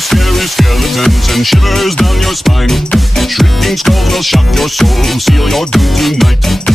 scary skeletons and shivers down your spine. Shrieking skulls will shock your soul, seal your doom tonight.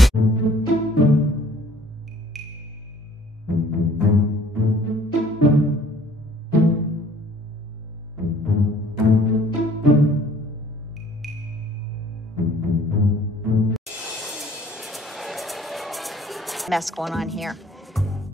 mess going on here.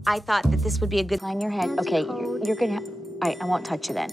I thought that this would be a good line your head. Okay, you're, you're gonna. All right, I won't touch you then.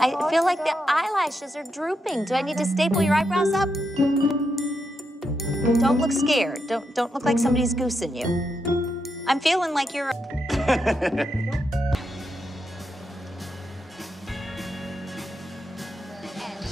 I feel like the eyelashes are drooping. Do I need to staple your eyebrows up? Don't look scared. Don't don't look like somebody's goosing you. I'm feeling like you're. And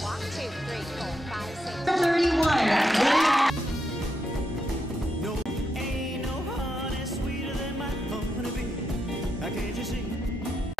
one, two, three, four, five, six. 31.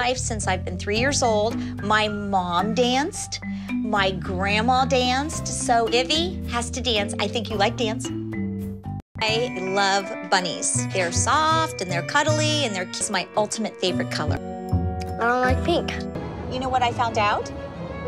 Life since I've been three years old. My mom danced, my grandma danced, so Vivi has to dance. I think you like dance. I love bunnies. They're soft and they're cuddly and they're it's my ultimate favorite color. I don't like pink. You know what I found out?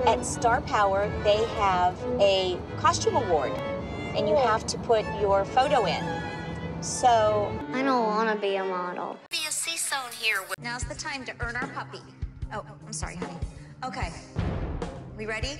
At Star Power, they have a costume award and you have to put your photo in. So I don't want to be a model. Be a sea zone here. Now's the time to earn our puppy. Oh, I'm sorry, honey. Okay. We ready?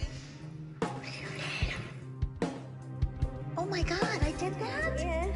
Oh my God, I did that? Yeah.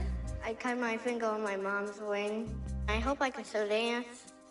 I cut my finger on my mom's wing. I hope I can still dance.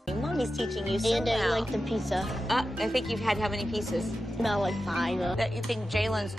Mommy's teaching you so And I well. like the pizza. Uh, I think you've had how many pieces? About like five. That you think Jalen's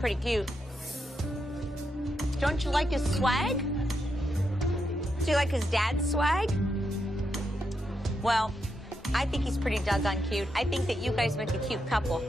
pretty cute. Don't you like his swag? Do you like his dad's swag? Well, I think he's pretty doggone cute. I think that you guys make a cute couple.